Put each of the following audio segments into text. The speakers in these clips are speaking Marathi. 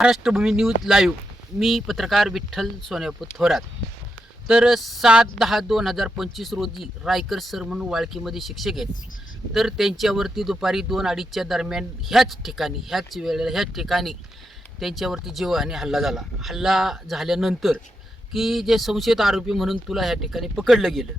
महाराष्ट्रभूमी न्यूज लाईव्ह. मी पत्रकार विठ्ठल सोनेपूर थोरात. तर सात दहा दोन हजार पंचवीस रोजी रायकर सर म्हणून वाळकीमध्ये शिक्षक आहेत. तर त्यांच्यावरती दुपारी दोन अडीचच्या दरम्यान ह्याच ठिकाणी ह्याच वेळेला ह्याच ठिकाणी त्यांच्यावरती जीवहानी हल्ला झाला. हल्ला झाल्यानंतर की जे संशयित आरोपी म्हणून तुला ह्या ठिकाणी पकडलं गेलं.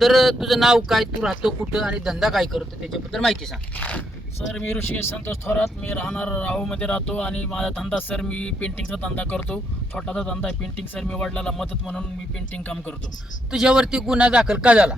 तर तुझं नाव काय तू राहतो कुठं आणि धंदा काय करतो त्याच्याबद्दल माहिती सांग. सर मी ऋषिकेश संतोष थोरात. मी राहणार राहूमध्ये राहतो आणि माझा धंदा सर मी पेंटिंगचा धंदा करतो. छोटासा धंदा आहे पेंटिंग सर मी वडिलाला मदत म्हणून मी पेंटिंग काम करतो. तुझ्यावरती गुन्हा दाखल का झाला?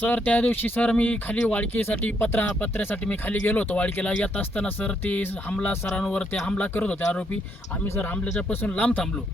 सर त्या दिवशी सर मी खाली वाळकीसाठी पत्रा पत्र्यासाठी मी खाली गेलो होतो. वाळकीला येत असताना सर ती हमला सरांवर ते हमला करत होते आरोपी. आम्ही सर हमल्याच्यापासून लांब थांबलो.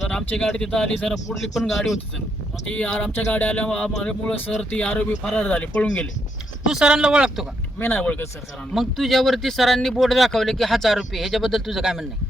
सर आमची गाडी तिथं आली सर पुढली पण गाडी होती सर. ती आमच्या गाडी आल्यामुळे सर ती आरोपी फरार झाले पळून गेले. तू सरांना ओळखतो का? मी नाही ओळखत सर सरांना. मग तुझ्यावरती सरांनी बोर्ड दाखवले की हाच आरोपी ह्याच्याबद्दल तुझं काय म्हणणं आहे?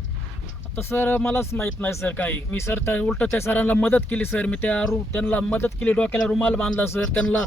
आता सर मलाच माहीत नाही सर काही. मी सर त्या उलट त्या सरांना मदत केली सर. मी त्या रू त्यांना मदत केली डोक्याला रुमाल बांधला सर. त्यांना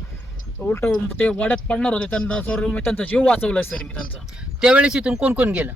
उलट ते वाड्यात पडणार होते. त्यांना सर मी त्यांचा जीव वाचवलाय सर मी त्यांचा. त्यावेळेस इथून कोण कोण गेलं?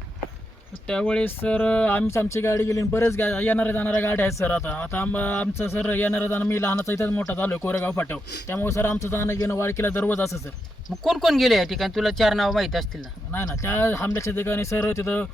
त्यावेळेस सर आमची आमची गाडी गेली आणि बरेच गा येणाऱ्या जाणाऱ्या गाड्या आहेत सर आता. आता आम आमचं सर येणाऱ्या जाणं मी लहानाचा इथंच मोठा झालो आहे कोरेगाव फाट्याव त्यामुळे सर आमचं जाणं घेणं वाळकीला दररोज असं सर. मग कोण कोण गेले या ठिकाणी? तुला चार नाव माहिती असतील ना? नाही ना त्या हमल्याच्या ठिकाणी सर तिथं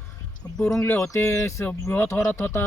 बुरुंगले होते स- विवा थोरात होता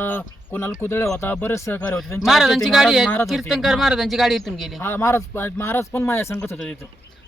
कोणाला कुदळे होता बरेच सहकार्य होते. त्यांच्या महाराजांची गाडी महाराज- आहे. होते. कीर्तनकार महाराजांची गाडी इथून गेली. हा महाराज महाराज पण माझ्या संगत होते तिथं.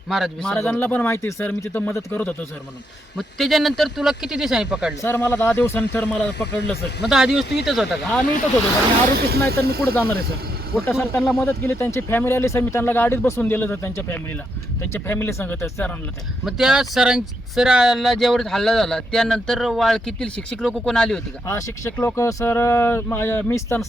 महाराज बी महाराजांना पण माहिती आहे, सर. मी तिथं मदत करत होतो सर म्हणून. मग त्याच्यानंतर तुला किती दिवसांनी पकडलं? सर मला दहा दिवसानंतर मला पकडलं सर. मग दहा दिवस तू इथंच होता का? हा मी इथंच होतो सर. मी आरोपीच नाही तर मी कुठं जाणार आहे सर? उलटा सर त्यांना मदत केली त्यांची फॅमिली आली सर मी त्यांना गाडीत बसून दिलं सर त्यांच्या फॅमिलीला त्यांच्या फॅमिली सांगत सरांना ते. मग त्या सरांची सराला ज्यावर हल्ला झाला त्यानंतर वाळकीतील शिक्षक लोक कोण आली होती का? हा शिक्षक लोक सर माझ्या मीच त्यांना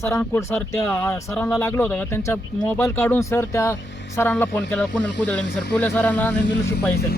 सरांकडून सर त्या सरांना लागलो होतं का? त्यांचा मोबाईल काढून सर त्या सरांना फोन केला कुणाल कुदळ्यांनी सर. कुल्या सरांना आणि निलू शिपाई सर.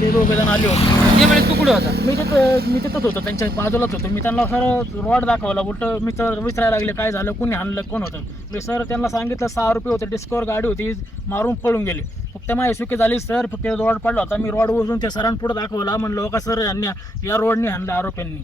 ते दोघे जण आले होते. त्यावेळेस तू कुठे होता? मी तिथं मी तिथंच होतो त्यांच्या बाजूलाच होतो. मी त्यांना सर रॉड दाखवला उलट मी तर विचारायला लागले काय झालं कोणी हाणलं कोण होतं? मी सर त्यांना सांगितलं सहा रुपये होते डिस्कवर गाडी होती मारून पळून गेली. फक्त माझी चुकी झाली सर फक्त रॉड पडला होता. मी रॉड उचलून त्या सरांपुढे दाखवला म्हणलं का सर यांनी या रोडनी हाणलं आरोपींनी.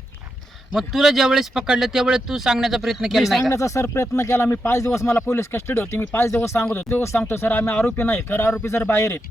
मग तुला ज्यावेळेस पकडलं त्यावेळेस तू सांगण्याचा प्रयत्न मी केला नाही का? सांगण्याचा सर प्रयत्न केला. मी पाच दिवस मला पोलीस कस्टडी होती. मी पाच दिवस सांगत होतो. दिवस सांगतो सर आम्ही आरोपी नाही. खरं आरोपी जर बाहेर आहेत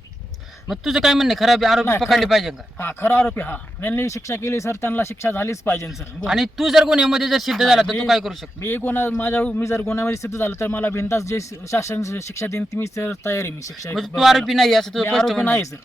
मग तुझं काय म्हणणं आहे? खराब आरोपी नाही, पकडले खरं- पाहिजे का? हा खरं आरोपी हा. त्यांनी शिक्षा केली सर त्यांना शिक्षा झालीच पाहिजे सर. आणि तू जर गुन्ह्यामध्ये जर सिद्ध झाला तर तू मी- काय करू शकतो? मी गुन्हा माझ्या मी जर गुन्ह्यामध्ये सिद्ध झालं तर मला बिनधास्त जे शासन शिक्षा देईन ती मी सर तयारी मी शिक्षा म्हणजे तू आरोपी नाही असं मी तुझं स्पष्ट आरोपी म्हणणं नाही आहे. सर.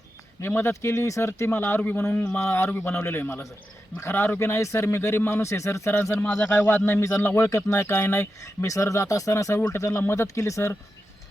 मी मदत केली सर ती मला आरोपी बनवून मला आरोपी बनवलेलं आहे मला सर. मी खरा आरोपी नाही सर. मी गरीब माणूस आहे सर. सरांसर माझा काय वाद नाही मी त्यांना ओळखत नाही काय नाही. मी सर जात असताना सर उलट त्यांना मदत केली सर.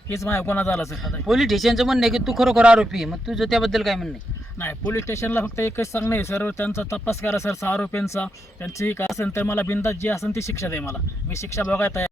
हेच माझ्या कोणा झाला सर पोलीस स्टेशनचं म्हणणं आहे की तू खरोखर आरोपी आहे मग तुझं त्याबद्दल काय म्हणणं आहे? नाही पोलीस स्टेशनला फक्त एकच सांगणं आहे सर त्यांचा तपास करा सर सहा आरोपींचा. त्यांची काय असेल तर मला बिंदात जी असेल ती शिक्षा दे मला. मी शिक्षा बघायला तयार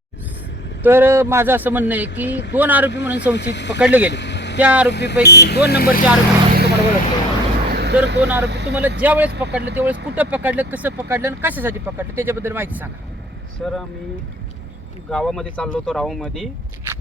तर माझं असं म्हणणं आहे की दोन आरोपी म्हणून संशयित पकडले गेले. त्या आरोपीपैकी दोन नंबरचे आरोपी म्हणून तुम्हाला ओळखतो. तर दोन आरोपी तुम्हाला ज्या वेळेस पकडलं त्यावेळेस कुठं पकडलं कसं पकडलं आणि कशासाठी पकडलं त्याच्याबद्दल माहिती सांगा. सर आम्ही गावामध्ये चाललो होतो राहूमध्ये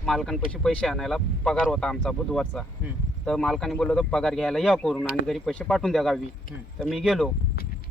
मालकांपाशी पैसे आणायला पगार होता आमचा बुधवारचा. तर मालकाने बोललं होतं पगार घ्यायला या करून आणि घरी पैसे पाठवून द्या गावी. तर मी गेलो.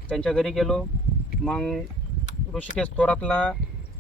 त्यांच्या घरी गेलो. मग ऋषिकेश थोरातला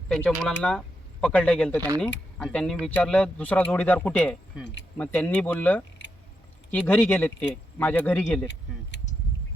त्यांच्या मुलांना पकडलं गेलं होतं त्यांनी. आणि त्यांनी विचारलं दुसरा जोडीदार कुठे आहे? मग त्यांनी बोललं की घरी गेलेत ते माझ्या घरी गेलेत.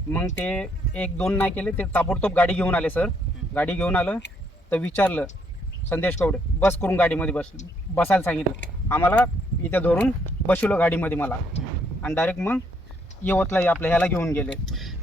मग ते एक दोन नाही केले ते ताबडतोब गाडी घेऊन आले सर. गाडी घेऊन आलं. तर विचारलं संदेश कवडे बस करून गाडीमध्ये बस बसायला सांगितलं. आम्हाला इथे धरून बसवलं गाडीमध्ये मला. आणि डायरेक्ट मग यवतला आपल्या ह्याला घेऊन गेले.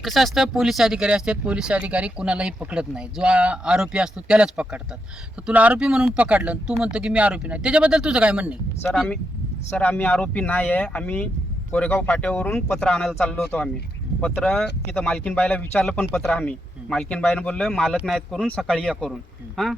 कसं असतं पोलीस अधिकारी असतात पोलीस अधिकारी कुणालाही पकडत नाही. जो आरोपी असतो त्यालाच पकडतात. तर तुला आरोपी म्हणून पकडलं तू म्हणतो की मी आरोपी नाही. त्याच्याबद्दल तुझं काय म्हणणं आहे? सर आम्ही सर आम्ही आरोपी नाही आहे. आम्ही कोरेगाव फाट्यावरून पत्र आणायला चाललो होतो आम्ही. पत्र तिथं मालकीनबाईला विचारलं पण पत्र आम्ही. मालकीनबाईनं बोललं मालक नाहीत करून सकाळी या करून. हां?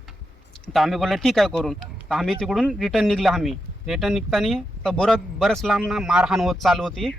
तर आम्ही बोललो ठीक आहे करून. तर आम्ही तिकडून रिटर्न निघलं आम्ही. रिटर्न निघताना तर बरं बरंच लांब ना मारहाण होत चालू होती.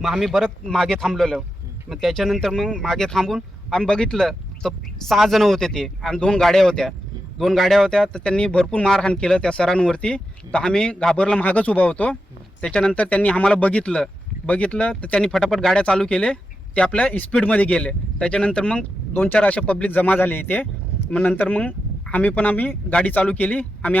मग आम्ही बरंच मागे थांबलेलो. मग त्याच्यानंतर मग मागे थांबून आम्ही बघितलं तर सहा जण होते ते. आणि दोन गाड्या होत्या. दोन गाड्या होत्या तर त्यांनी भरपूर मारहाण केलं त्या सरांवरती. तर आम्ही घाबरला मागच उभा होतो. त्याच्यानंतर त्यांनी आम्हाला बघितलं. बघितलं तर त्यांनी फटाफट गाड्या चालू केले. ते आपल्या स्पीडमध्ये गेले. त्याच्यानंतर मग दोन चार असे पब्लिक जमा झाले इथे. मग नंतर मग आम्ही पण आम्ही गाडी चालू केली. आम्ही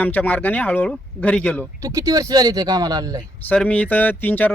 आमच्या मार्गाने हळूहळू घरी गेलो. तू किती वर्ष झाली ते कामाला आलेलं आहे? सर मी इथं तीन चार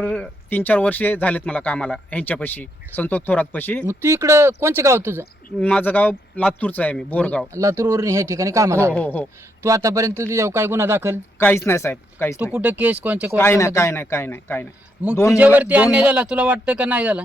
तीन चार वर्षे झालेत मला कामाला ह्यांच्यापाशी संतोष थोरात पशी मग तू इकडं कोणचं गाव तुझं? माझं गाव लातूरचं आहे मी बोरगाव. लातूरवरून ह्या ठिकाणी कामाला हो आला. हो हो. तू आतापर्यंत तुझ्यावर काय गुन्हा दाखल? काहीच नाही साहेब काहीच तू नाही. कुठे केस कोणच्या काय नाही कोर्टामध्ये? काय नाही काय नाही काय नाही. मग दोन तुझ्यावरती मुलं- अन्याय दोन- झाला तुला वाटतं का नाही झाला?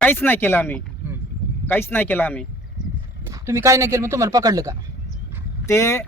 काहीच नाही केलं आम्ही. काहीच नाही केलं आम्ही. तुम्ही काय नाही केलं मग तुम्हाला पकडलं का? ते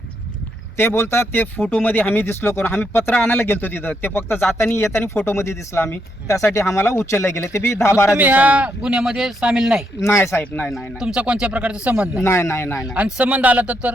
ते बोलतात ते फोटोमध्ये आम्ही दिसलो करून आम्ही पत्र आणायला गेलतो तिथं. ते फक्त जाताना येताना फोटोमध्ये दिसलं आम्ही. त्यासाठी आम्हाला उचलले गेले. ते बी दहा बारा तुम्ही ह्या गुन्ह्यामध्ये सामील नाही? नाही साहेब नाही नाही नाही. तुमचा कोणत्या प्रकारचा संबंध नाही? नाही नाही नाही नाही. आणि संबंध आला तर तर?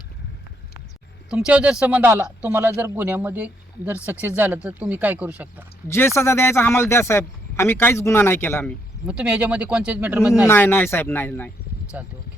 तुमच्यावर जर संबंध आला तुम्हाला जर गुन्ह्यामध्ये जर सक्सेस झालं तर तुम्ही काय करू शकता? जे सजा द्यायचं आम्हाला द्या साहेब. आम्ही काहीच गुन्हा नाही केला आम्ही. मग तुम्ही ह्याच्यामध्ये कोणत्याच मॅटरमध्ये नाही? नाही नाही साहेब नाही नाही. चालते ओके.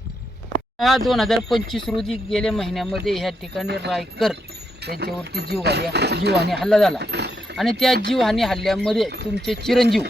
दोन हजार पंचवीस रोजी गेल्या महिन्यामध्ये ह्या ठिकाणी रायकर यांच्यावरती जीवहानी जीवहानी हल्ला झाला. आणि त्या जीवहानी हल्ल्यामध्ये तुमचे चिरंजीव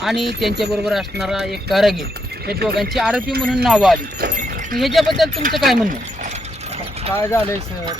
आणि त्यांच्याबरोबर असणारा एक कारागीर हे दोघांची आरोपी म्हणून नावं आली. ह्याच्याबद्दल तुमचं काय म्हणणं काय झालंय सर?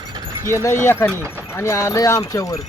केलं एकाने आणि आलंय आमच्यावर.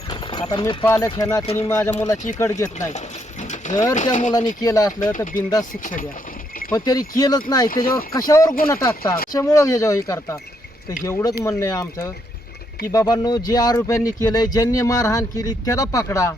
आता मी पालक ह्या नात्याने माझ्या मुलाची इकड घेत नाही. जर त्या मुलाने केलं असलं तर बिंदास शिक्षा द्या. पण त्यांनी केलंच नाही. त्याच्यावर कशावर गुन्हा टाकता कशामुळं ह्याच्यावर हे करता तर एवढंच म्हणणं आहे आमचं की बाबांनो जे आरोप्यांनी केलंय ज्यांनी मारहाण केली त्याला पकडा.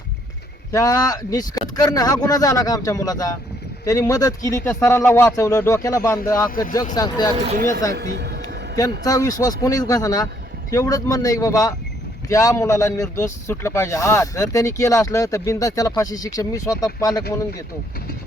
त्या निष्कत करणं हा गुन्हा झाला का आमच्या मुलाचा? त्यांनी मदत केली त्या सरांना वाचवलं डोक्याला बांधलं अख्खं जग सांगते अख्खी दुनिया सांगते. त्यांचा विश्वास कोणीच घसाना. एवढंच म्हणणं आहे की बाबा त्या मुलाला निर्दोष सुटलं पाहिजे. हा जर त्यांनी केलं असलं तर बिंदास त्याला फाशी शिक्षा मी स्वतः पालक म्हणून देतो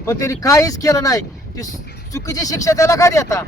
पण त्यांनी काहीच केलं नाही. ती चुकीची शिक्षा त्याला का देता?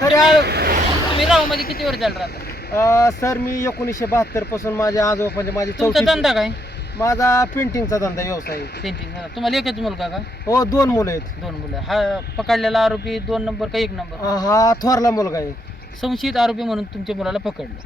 खऱ्या तुम्ही रावमध्ये किती वर्ष झालं राहता? सर मी एकोणीसशे बहात्तरपासून माझ्या आजोबा म्हणजे माझी तुमचा चौथी धंदा काय? माझा पेंटिंगचा धंदा व्यवसाय. आहे. पेंटिंग तुम्हाला एकच मुलगा का? हो दोन मुलं आहेत. दोन मुलं. हा पकडलेला आरोपी दोन नंबर का एक नंबर? हा थोरला मुलगा आहे. संशयित आरोपी म्हणून तुमच्या मुलाला पकडलं.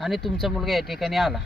आणि तुमचा मुलगा या ठिकाणी आला.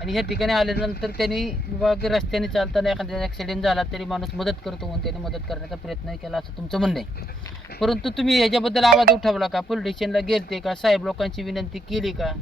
आणि ह्या ठिकाणी आल्यानंतर त्यांनी बाबा रस्त्याने चालताना एखाद्या ॲक्सिडेंट झाला तरी माणूस मदत करतो म्हणून त्यांनी मदत करण्याचा प्रयत्न केला असं तुमचं म्हणणं आहे. परंतु तुम्ही याच्याबद्दल आवाज उठवला का? पोलीस स्टेशनला गेलते का? साहेब लोकांची विनंती केली का?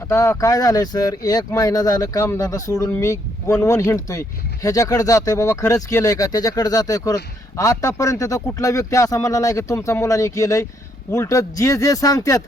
आता काय झालंय सर? एक महिना झालं कामधंदा सोडून मी वन वन हिंडतोय. ह्याच्याकडे जातोय बाबा खरंच केलंय का? त्याच्याकडे जातोय खरंच. आतापर्यंत तर कुठला व्यक्ती असा म्हणला नाही की तुमच्या मुलाने केलंय. उलट जे जे सांगतात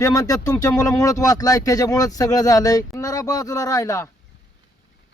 ते म्हणतात तुमच्या मुलामुळंच वाचलाय त्याच्यामुळंच सगळं झालंय. नरा बाजूला राहिला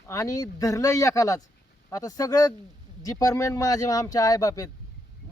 आणि धरलंय एकालाच. आता सगळं डिपार्टमेंट माझे आमचे आईबाप आहेत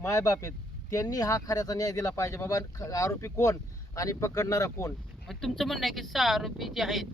मायबाप आहेत त्यांनी हा खऱ्याचा न्याय दिला पाहिजे. बाबा आरोपी कोण आणि पकडणारा कोण? मग तुमचं म्हणणं आहे की सहा आरोपी जे आहेत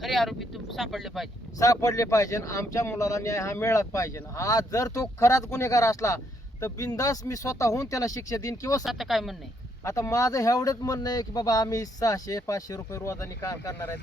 खरे आरोपी तुम सापडले पाहिजे. सापडले पाहिजे आमच्या मुलाला न्याय हा मिळालाच पाहिजे. हा जर तो खराच गुन्हेगार असला तर बिंदास मी स्वतःहून त्याला शिक्षा देईन किंवा आता काय म्हणणं आहे? आता माझं एवढंच म्हणणं आहे की बाबा आम्ही सहाशे पाचशे रुपये रोजाने काम करणार आहेत.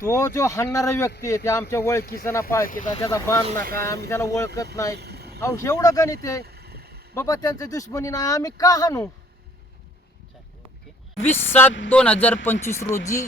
तो जो हाणणारा व्यक्ती आहे ते आमच्या ओळखीचा ना पाळखीचा त्याचा बाण ना काय आम्ही त्याला ओळखत नाही. अहो एवढं गणित आहे. बाबा त्यांचं दुश्मनी नाही आम्ही का हाणू? वीस सात दोन हजार पंचवीस रोजी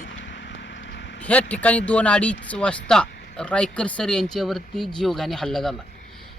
ह्या ठिकाणी दोन अडीच वाजता रायकर सर यांच्यावरती जीवघाणी हल्ला झाला.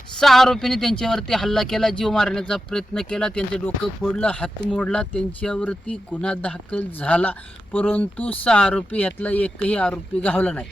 सहा आरोपींनी त्यांच्यावरती हल्ला केला जीव मारण्याचा प्रयत्न केला त्यांचं डोकं फोडलं हात मोडला त्यांच्यावरती गुन्हा दाखल झाला. परंतु सहा आरोपी ह्यातला एकही आरोपी गावला नाही.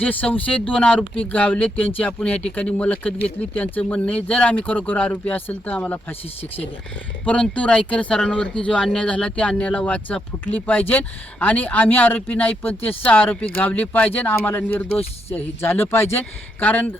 जे संशयित दोन आरोपी गावले त्यांची आपण या ठिकाणी मुलाखत घेतली. त्यांचं म्हणणं आहे जर आम्ही खरोखर आरोपी असेल तर आम्हाला फाशी शिक्षा द्या. परंतु रायकर सरांवरती जो अन्याय झाला त्या अन्यायाला वाचा फुटली पाहिजे. आणि आम्ही आरोपी नाही पण ते सहा आरोपी गावले पाहिजे. आम्हाला निर्दोष हे झालं पाहिजे. कारण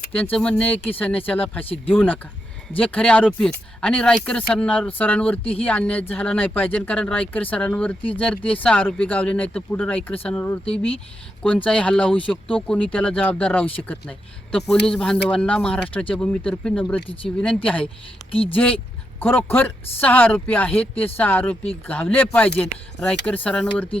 त्यांचं म्हणणं आहे की संन्यासाला फाशी देऊ नका. जे खरे आरोपी आहेत. आणि रायकर सरांना सरांवरतीही अन्याय झाला नाही पाहिजे. कारण रायकर सरांवरती जर ते सहा आरोपी गावले नाही तर पुढं रायकर सरांवरती बी कोणताही हल्ला होऊ शकतो. कोणी त्याला जबाबदार राहू शकत नाही. तर पोलीस बांधवांना महाराष्ट्राच्या भूमीतर्फे नम्रतेची विनंती आहे की जे खरोखर सहा आरोपी आहेत. ते सहा आरोपी घावले पाहिजे रायकर सरांवरती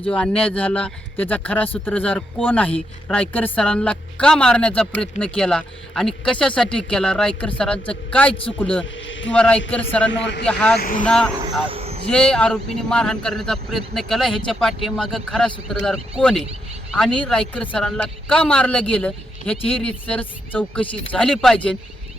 जो अन्याय झाला त्याचा खरा सूत्रधार कोण आहे? रायकर सरांना का मारण्याचा प्रयत्न केला आणि कशासाठी केला? रायकर सरांचं काय चुकलं? किंवा रायकर सरांवरती हा गुन्हा जे आरोपीने मारहाण करण्याचा प्रयत्न केला ह्याच्या पाठीमागं खरा सूत्रधार कोण आहे? आणि रायकर सरांना का मारलं गेलं? ह्याचीही रिसर्च चौकशी झाली पाहिजे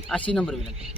अशी नम्र विनंती.